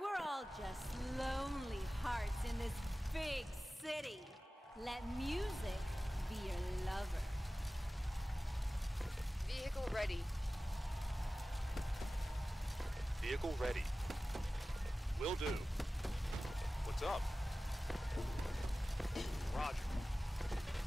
We're all just lonely hearts in this big city. Let music be your lover. Vehicle ready. Vehicle ready. Will do. What's up? Roger.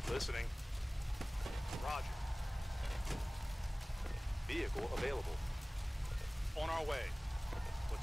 Listening. Roger. Vehicle available. On our way.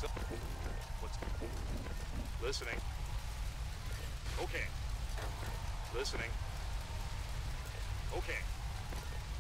What's up? What's... Listening. Okay. Listening. Okay.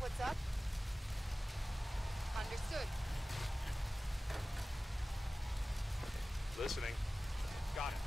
What's up? Understood. Listening. Got it.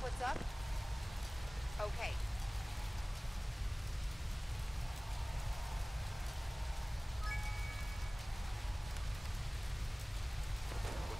What's up? Okay.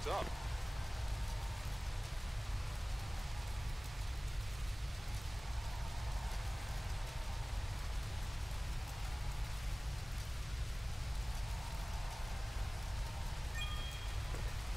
Up?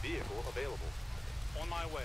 Vehicle available. On my way.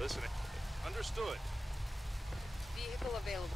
Listening. Understood. Vehicle available.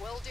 Will do.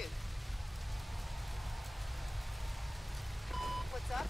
What's up?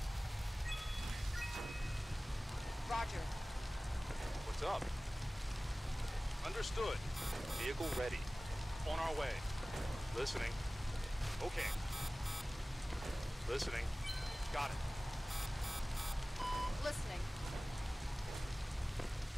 Roger. What's up? Understood. Vehicle ready. On our way. Listening. Okay. Listening. Got it. Listening.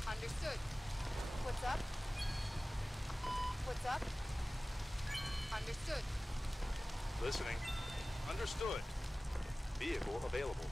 Understood. What's up? What's up? Understood. Listening. Understood. Vehicle available.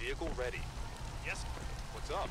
Vehicle ready. Yes. What's up?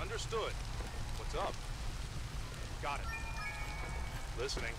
Understood. What's up? Got it. Listening.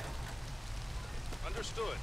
Understood.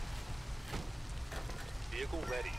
Vehicle ready.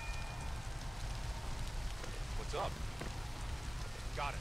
What's up? Got it.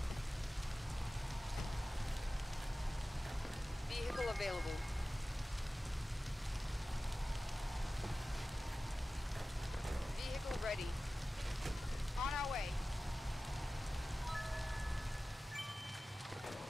Vehicle available. Vehicle ready. On our way.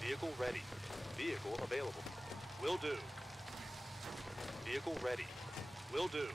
Vehicle ready. Vehicle available. Will do. Vehicle ready. Will do.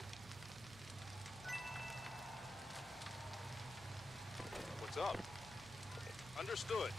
What's up? Understood.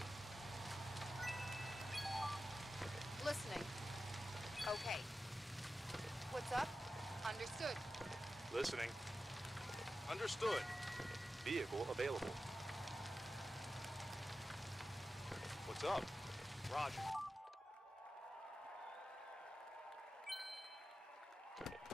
Listening. Okay. What's up? Understood. Listening. Understood. Vehicle available. What's up? Roger.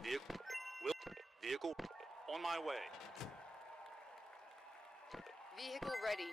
Vehicle. Will. Vehicle. On my way. Vehicle ready.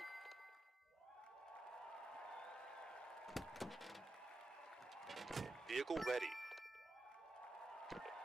Vehicle ready.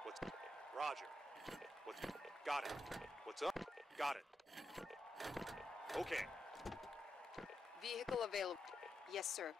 What's Roger? What's got it? What's up? Got it. Okay. Vehicle available. Yes, sir.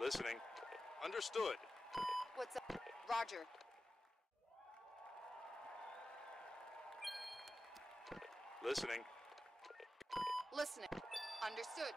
Listening. Understood. What's up? Roger. Listening. Listening. Understood.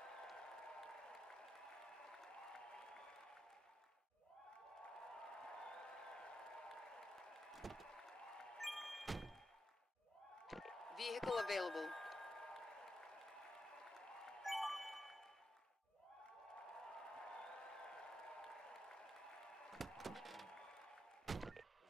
Vehicle available.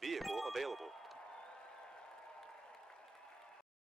Vehicle available.